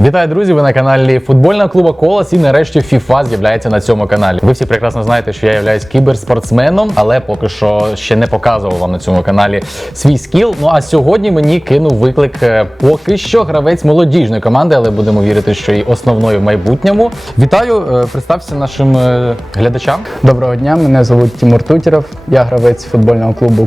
Вітаю, друзі! Ви на каналі футбольного клубу Колос і нарешті FIFA з'являється на цьому каналі. Ви всі прекрасно знаєте, що я являюсь кіберспортсменом, але поки що ще не показував вам на цьому каналі свій скіл. Ну а сьогодні мені кинув виклик е, поки що гравець молодіжної команди, але будемо вірити, що і основною в майбутньому. Вітаю, е, представся нашим е, глядачам. Доброго дня, мене звуть Тимур Тутєров, я гравець футбольного клубу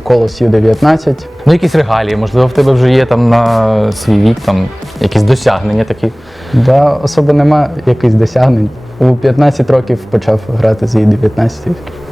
Колос Ю-19. Ну, якісь регалії, можливо, в тебе вже є там на свій вік, там якісь досягнення такі. Да, особо нема якихось досягнень. У 15 років почав грати з Ю-19.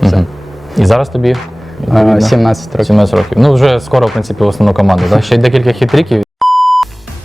Все. Мгм. І зараз тобі А, відповідно, 17 років. 17 років. Ну, вже скоро, в принципі, в основну команду. Да? Ще й декілька хитриків.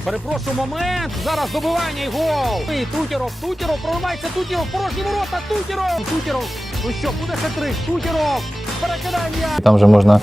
Перепрошую момент. Зараз добивання і гол. І Тутєров, Тутєров, проривається Тутєров, порожні ворота, Тутєров. Тутєров. Ну що, буде хитрик, Тутєров. Перекидання. Там вже можна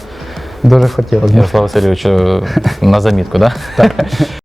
Дуже хотілося. б. Ярославу Васильовичу на замітку, да? так?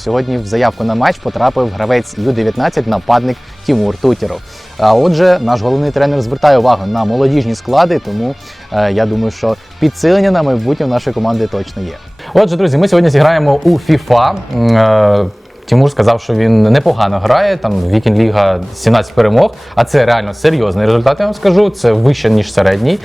Сьогодні в заявку на матч потрапив гравець Ю-19 нападник Тімур Тутєров. А отже, наш головний тренер звертає увагу на молодіжні склади, тому е, я думаю, що підсилення на майбутнє в нашої команди точно є. Отже, друзі, ми сьогодні зіграємо у FIFA. М, Тимур сказав, що він непогано грає, там Вікінг Ліга 17 перемог, а це реально серйозний результат, я вам скажу. Це вище, ніж середній.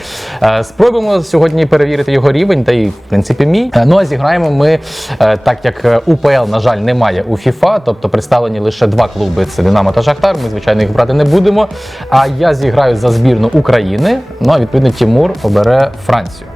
Е, Спробуємо сьогодні перевірити його рівень, та і в принципі мій. Е, Ну а зіграємо ми, е, так як УПЛ, на жаль, немає у FIFA, тобто представлені лише два клуби: це Динамо та Шахтар. Ми, звичайно, їх брати не будемо. А я зіграю за збірну України. Ну а відповідно Тимур обере Францію.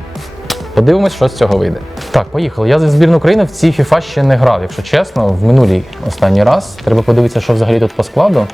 Подивимось, що з цього вийде. Так, поїхали. Я за збірну України в цій FIFA ще не грав, якщо чесно, в минулій останній раз. Треба подивитися, що взагалі тут по складу.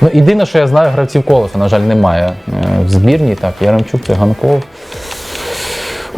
Ну, єдине, що я знаю, гравців колеса, на жаль, немає е, в збірній. Так, Яремчук, Циганков.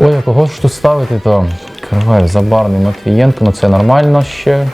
Ой, а кого ж тут ставити, то Криваєв, Забарний, Матвієнко, ну це нормально ще. Е,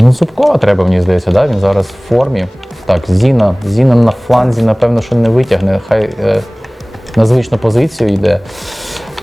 Ну, Зубкова треба, мені здається, да? він зараз в формі. Так, Зіна. Зіна на фланзі, напевно, що не витягне. Хай е, на звичну позицію йде.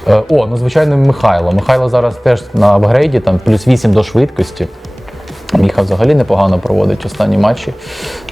Е, о, ну звичайно, Михайло. Михайло зараз теж на апгрейді, там плюс 8 до швидкості. Міха взагалі непогано проводить останні матчі.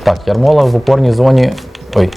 Так, Ярмола в опорній зоні. Ой,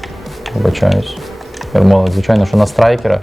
вибачаюсь. Ярмола, звичайно, що на страйкера.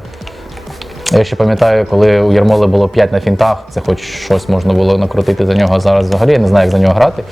Я ще пам'ятаю, коли у Ярмоли було 5 на фінтах, це хоч щось можна було накрутити за нього а зараз взагалі. Я не знаю, як за нього грати.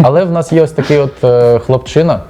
Але в нас є ось такий от е, хлопчина.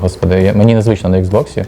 Господи, я- мені незвично на Xbox.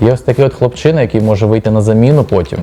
Є ось такий от хлопчина, який може вийти на заміну потім.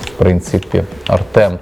В принципі, Артем.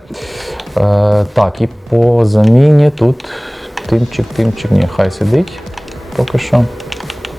Е, так, і по заміні тут тимчик, тимчик, ні, хай сидить поки що.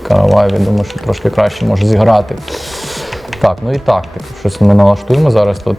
Караваєв, я думаю, що трошки краще може зіграти. Так, ну і тактика. Щось ми налаштуємо зараз тут.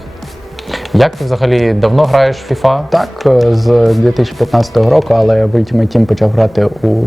Як ти взагалі давно граєш в FIFA? Так, е, з 2015 року, але в Ultimate Team почав грати у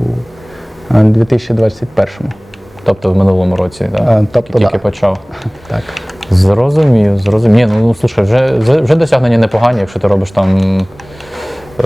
е, 2021. Тобто в минулому році, так? Е, тобто, тільки да. почав. Так. Зрозумів, зрозумів. Ні, ну, ну слушай, вже, вже досягнення непогані, якщо ти робиш там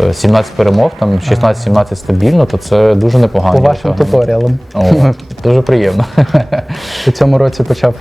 е, 17 перемог, там 16-17 стабільно, то це дуже непогано. По вашим туторіалам. О, дуже приємно. У цьому році почав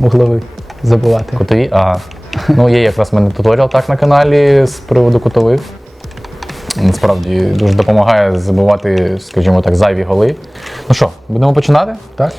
угловий забивати. Кутові, а. Ну, є якраз в мене туторіал так на каналі з приводу кутових. Насправді дуже допомагає забивати, скажімо так, зайві голи. Ну що, будемо починати? Так?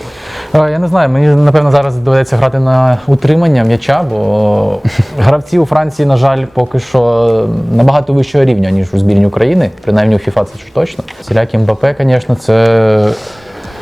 Е, Я не знаю, мені напевно зараз доведеться грати на утримання м'яча, бо гравці у Франції, на жаль, поки що набагато вищого рівня, ніж у збірні України. Принаймні у ФІФА це ж точно. Всілякі Мбапе, звісно, це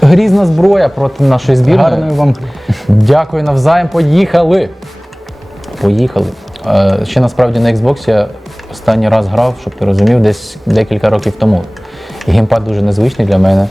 грізна зброя проти нашої збірної. Гарної вам. Дякую навзаєм. Поїхали. Поїхали. Ще насправді на Xbox я останній раз грав, щоб ти розумів, десь декілька років тому. І геймпад дуже незвичний для мене.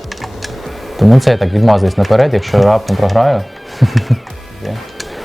Тому це я так відмазуюсь наперед, якщо раптом програю.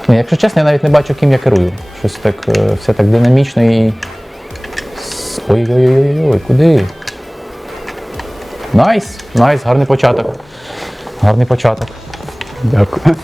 Ну, якщо чесно, я навіть не бачу, ким я керую. Щось так, е, все так динамічно і. Ой-ой-ой, куди? Найс! Найс, гарний початок. Гарний початок. Дякую.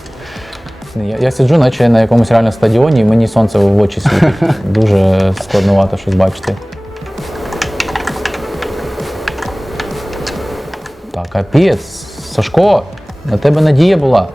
Ні, Я, я сиджу, наче на якомусь реально стадіоні, і мені сонце в очі світить. Дуже складновато щось бачити. Так, капець, Сашко, на тебе надія була.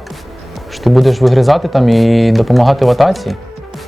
Що ти будеш вигризати там і допомагати в атаці.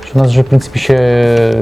Що у нас вже, в принципі, ще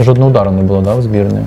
жодного удару не було, да, в збірної.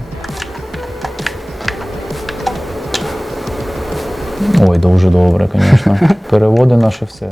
Ой, дуже добре, звісно. Переводи наше все.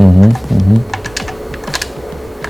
Угу, угу.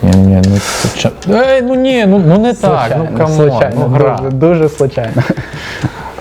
Ні, ні, ну це Ей, ну ні, ну, ну не так. Ну камон, случайно, ну, гра. дуже, дуже случайно.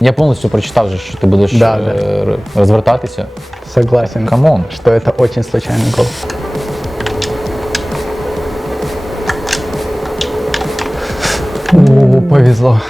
Я повністю прочитав, же, що ти будеш Да, е, да. розвертатися. Согласен, Камон. что это очень случайный гол. О, повезло.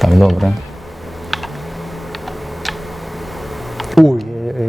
Так, добре.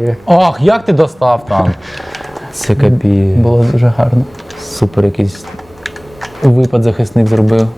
Ой, Ах, як ти достав там? Це капі. було дуже гарно. Супер якийсь випад захисник зробив.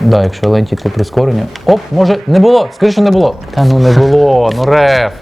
Да, якщо лентіти прискорення. Оп, може, не було. Скажи, що не було. Та ну не було, ну реф.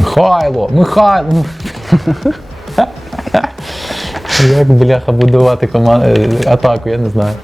Михайло, Михайло. ну. Як бляха будувати коман... е, атаку, я не знаю.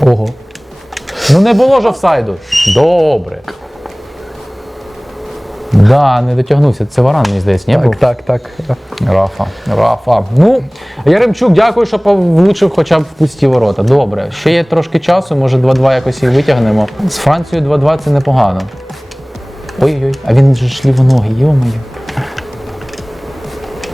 Ого. Ну не було ж офсайду. Добре. Да, не дотягнувся. Це варан, мені здається, не був? Так, так, так. Рафа, Рафа. Ну, Яремчук, дякую, що влучив хоча б в пусті ворота. Добре. Ще є трошки часу, може 2-2 якось і витягнемо. З Францією 2-2 це непогано. Ой-ой, а він же ж лівоногий, йо-моє.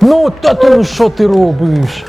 Ну, та ти ну що ти робиш?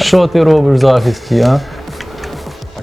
Що ти робиш в захисті, а?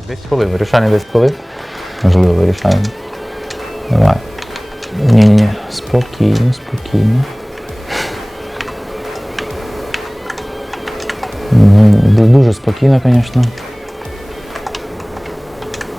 10 хвилин. Вирішальні 10 хвилин. Можливо, вирішаємо. Давай. Ні-ні-ні, спокійно, спокійно. Дуже спокійно, звісно.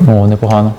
О, непогано.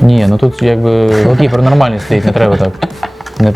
Ні, ну тут якби голкіпер нормальний стоїть, не треба так. Не,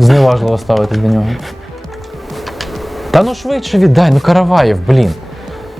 зневажливо ставитись до нього. Та ну швидше віддай, ну Караваєв, блін.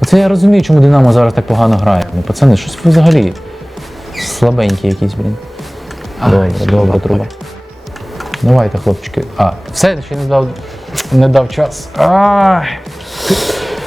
Оце я розумію, чому Динамо зараз так погано грає. Ну, пацани, щось ви взагалі слабенькі якісь, блін. Добре, добре, труба. Давайте, хлопчики. А, все, ще не дав, не дав час. А,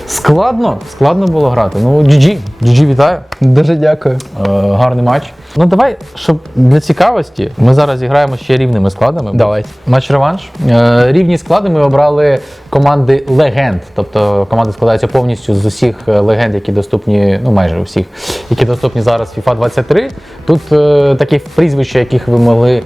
Складно, складно було грати. Ну, GG, GG вітаю. Дуже дякую. Е, гарний матч. Ну давай, щоб для цікавості, ми зараз зіграємо ще рівними складами. Давайте. Матч реванш. Е, рівні склади ми обрали команди легенд. Тобто команда складається повністю з усіх е, легенд, які доступні, ну майже усіх, які доступні зараз FIFA 23. Тут е, такі прізвища, яких ви могли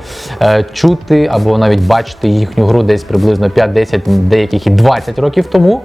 чути або навіть бачити їхню гру десь приблизно 5-10, деяких і 20 років тому.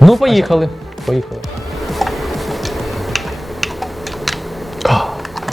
Ну, поїхали. Поїхали.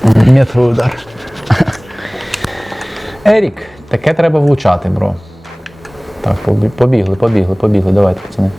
Метровий удар. Ерік, таке треба влучати, бро. Так, побігли, побігли, побігли. Давайте, пацани.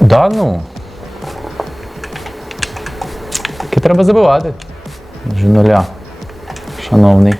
Да ну. Таке треба забивати. Вже нуля. Шановний.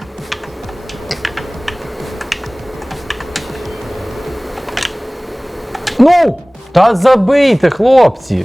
Ну! Та забийте, хлопці!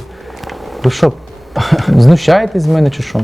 Ви що, знущаєтесь з мене чи що?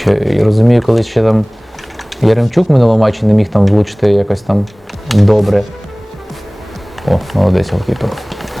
Ще, я розумію, коли ще там Яремчук в минулому матчі не міг там влучити якось там добре. О, молодець голкіпер.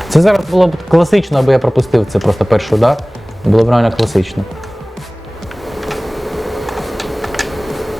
Це зараз було б класично, аби я пропустив це просто перший удар. Було б реально класично.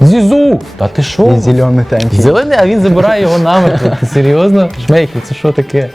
Зізу! Та ти що? І зелений таймінг. Зелений, а він забирає його намертво. Ти серйозно? Шмейки, це що таке?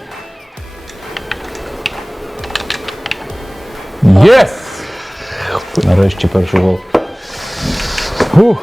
Єс! Нарешті перший гол. Ух,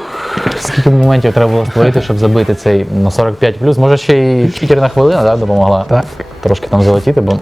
скільки моментів треба було створити, щоб забити цей на 45 Може ще і читерна хвилина да, допомогла Так. трошки там залетіти, бо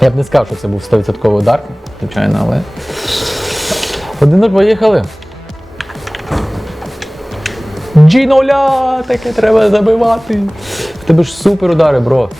я б не сказав, що це був 100% удар, звичайно, але. Один поїхали. Джіноля! Таке треба забивати. В тебе ж супер удари, бро.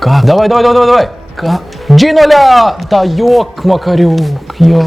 Как? Давай, давай, давай, давай, давай. Ка... Джіноля! Та йок, Макарюк, йок.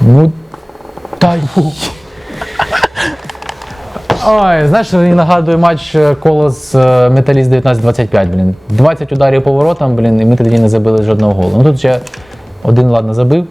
Ну, та йок. Ой, знаєш, мені нагадує матч е, коло е, Металіст 19-25, блін. 20 ударів по воротам, блін, і ми тоді не забили жодного голу. Ну тут ще один, ладно, забив,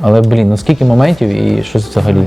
але, блін, ну скільки моментів і щось взагалі.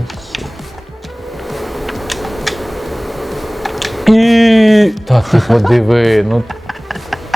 І. Та ти подиви, ну.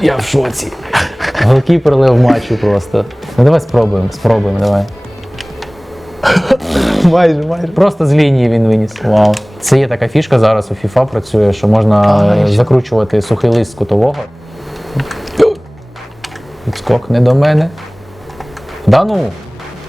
Я в шоці. Голкіпер лев матчу просто. Ну давай спробуємо, спробуємо, давай. Майже, майже. Просто з лінії він виніс. Вау. Це є така фішка зараз у FIFA працює, що можна А, я ще- закручувати сухий лист з кутового. Відскок не до мене. Да ну!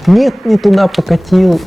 Ні, не туди покатил.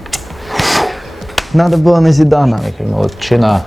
Надо було на Зідана. Який молодчина.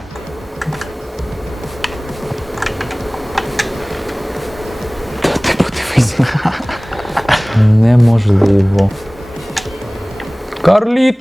Неможливо. Карліт!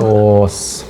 Ос.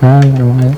А, нормально.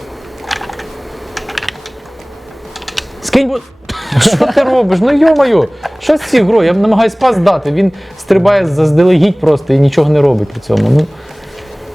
Скинь, бо. Що ти робиш? Ну йомаю! Що з цією грою? Я намагаюсь пас дати. Він стрибає заздалегідь просто і нічого не робить при цьому. Ну,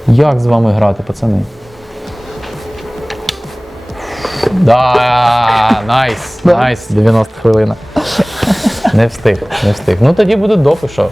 як з вами грати, пацани? Да, найс, найс, 90 хвилина. Не встиг, не встиг. Ну тоді буде допи, що.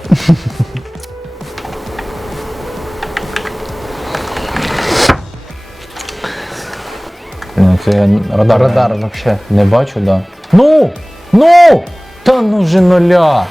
Ну, це я радар, Радар вообще. не бачу, да. Ну! Ну! Та ну вже ноля!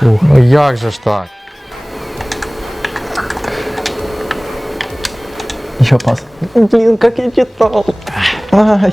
Ну як же ж так? Еще пас. Блин, как я читал. Ай.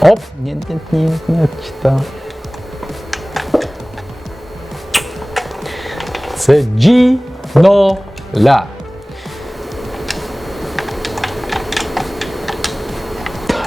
Оп! Нет, нет, нет, нет, читал. Це Джі-но-ля.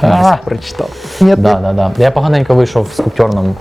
А, Прочитал. Нет, да, да, да. Я поганенько вийшов з куптерном.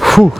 Фух.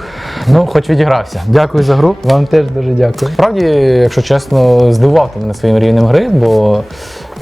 Ну, хоч відігрався. Дякую за гру. Вам теж дуже дякую. Справді, якщо чесно, здивував ти мене своїм рівнем гри, бо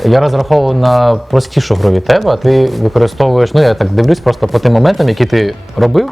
я розраховував на простішу гру від тебе, а ти використовуєш, ну я так дивлюсь просто по тим моментам, які ти робив.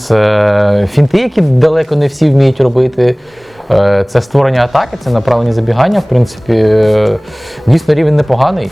Це фінти, які далеко не всі вміють робити. Е, Це створення атаки, це направлені забігання. В принципі, е, дійсно рівень непоганий.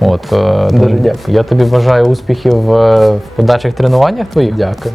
От, е, Дуже дякую. Я тобі бажаю успіхів в подальших тренуваннях твоїх. Дякую.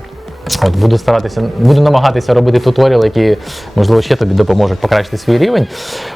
От, буду старатися, буду намагатися робити туторіали, які, можливо, ще тобі допоможуть покращити свій рівень.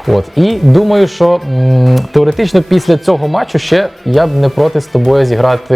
От. І думаю, що м, теоретично після цього матчу ще я б не проти з тобою зіграти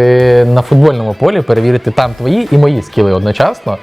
на футбольному полі, перевірити там твої і мої скіли одночасно.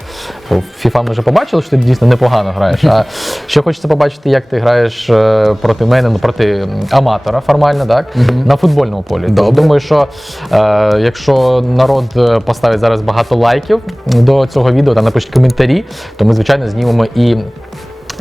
Бо FIFA ми вже побачили, що ти дійсно непогано граєш. А ще хочеться побачити, як ти граєш е, проти мене, ну проти аматора формально, так? На футбольному полі. Добре. Думаю, що е, якщо народ е, поставить зараз багато лайків до цього відео та напишіть коментарі, то ми, звичайно, знімемо і.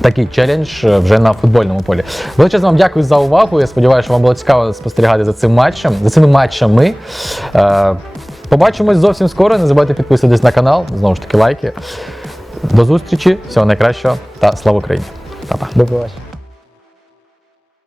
Такий челендж е, вже на футбольному полі. Величезно вам дякую за увагу. Я сподіваюся, що вам було цікаво спостерігати за цим матчем, за цими матчами. Е, побачимось зовсім скоро. Не забувайте підписуватись на канал. Знову ж таки, лайки. До зустрічі, всього найкращого та слава Україні. Па-па. До побачення.